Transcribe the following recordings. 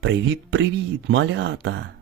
Привіт-привіт, малята!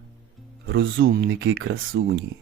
Розумники красуні!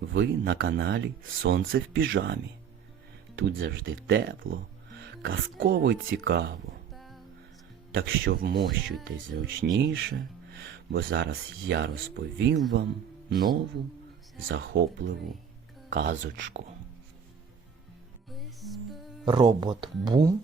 Ви на каналі Сонце в піжамі. Тут завжди тепло, казково цікаво. Так що вмощуйтесь зручніше, бо зараз я розповім вам нову захопливу казочку. Робот Бум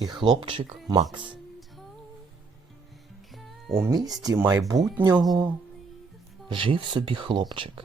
і хлопчик Макс. У місті майбутнього жив собі хлопчик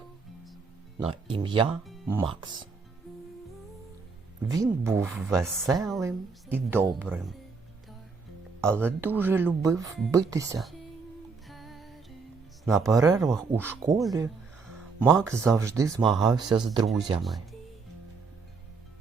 на ім'я Макс. Він був веселим і добрим, але дуже любив битися. На перервах у школі Макс завжди змагався з друзями.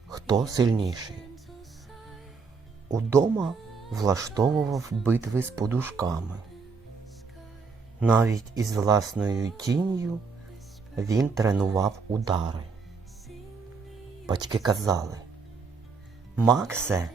Хто сильніший? Удома влаштовував битви з подушками. Навіть із власною тінню він тренував удари. Батьки казали, Максе,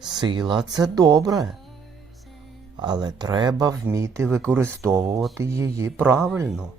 сила це добре, але треба вміти використовувати її правильно.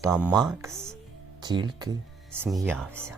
Та Макс тільки сміявся.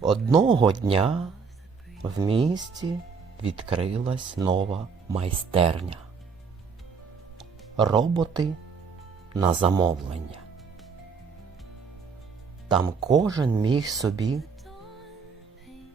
Одного дня в місті відкрилась нова майстерня. Роботи на замовлення. Там кожен міг собі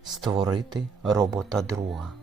створити робота друга.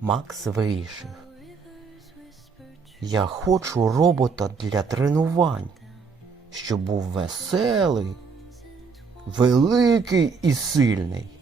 Макс вирішив. Я хочу робота для тренувань, щоб був веселий, великий і сильний.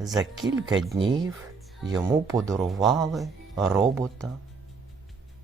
За кілька днів йому подарували робота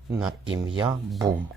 на ім'я Бум.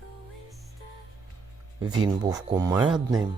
Він був кумедним,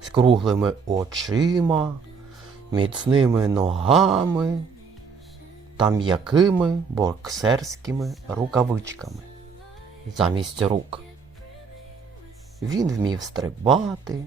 з круглими очима, міцними ногами та м'якими боксерськими рукавичками замість рук. Він вмів стрибати,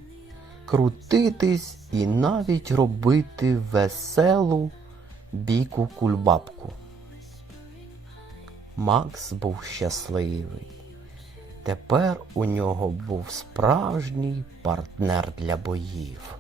крутитись і навіть робити веселу біку кульбабку. Макс був щасливий. Тепер у нього був справжній партнер для боїв.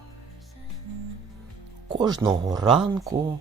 Кожного ранку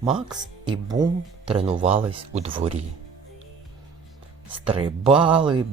Макс і Бум тренувались у дворі. Стрибали,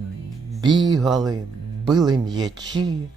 бігали, били м'ячі,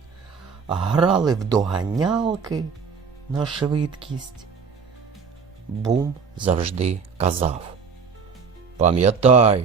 грали в доганялки на швидкість. Бум завжди казав. Пам'ятай,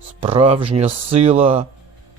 справжня сила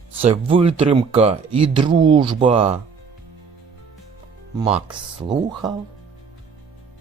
це витримка і дружба. Макс слухав,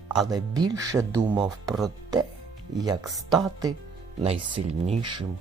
але більше думав про те, як стати найсильнішим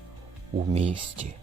у місті.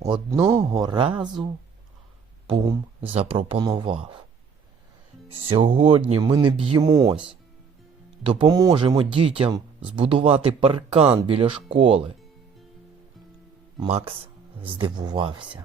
Одного разу Пум запропонував. Сьогодні ми не б'ємось. Допоможемо дітям збудувати паркан біля школи. Макс здивувався.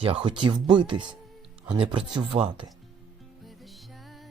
Я хотів битись, а не працювати.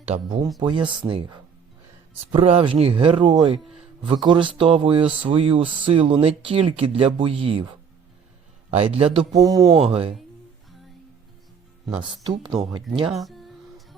Та Бум пояснив. Справжній герой використовує свою силу не тільки для боїв, а й для допомоги. Наступного дня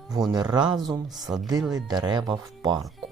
вони разом садили дерева в парку.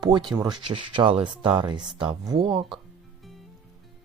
Потім розчищали старий ставок.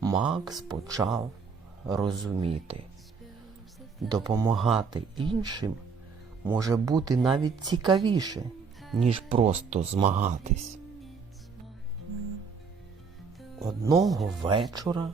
Макс почав розуміти. Допомагати іншим може бути навіть цікавіше, ніж просто змагатись. Одного вечора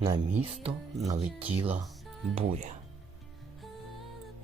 на місто налетіла буря.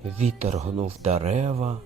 Вітер гнув дерева,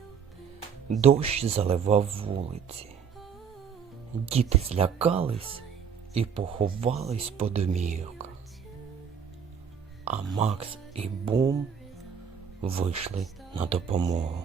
дощ заливав вулиці. Діти злякались і поховались по домівках. А Макс і Бум вийшли на допомогу.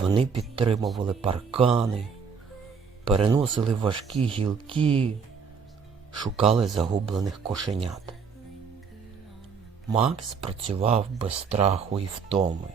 Вони підтримували паркани, переносили важкі гілки, шукали загублених кошенят. Макс працював без страху і втоми.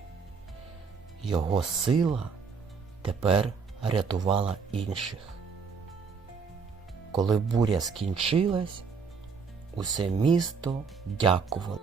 Його сила тепер рятувала інших. Коли буря скінчилась, усе місто дякувало.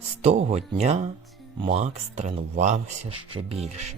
З того дня Макс тренувався ще більше.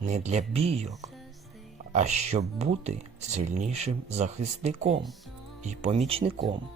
Не для бійок, а щоб бути сильнішим захисником і помічником.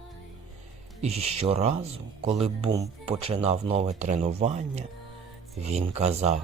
І щоразу, коли Бум починав нове тренування, він казав: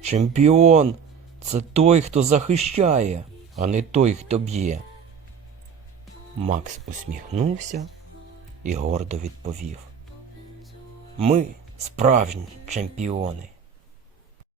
Чемпіон це той, хто захищає, а не той, хто б'є. Макс усміхнувся і гордо відповів: Ми справжні чемпіони.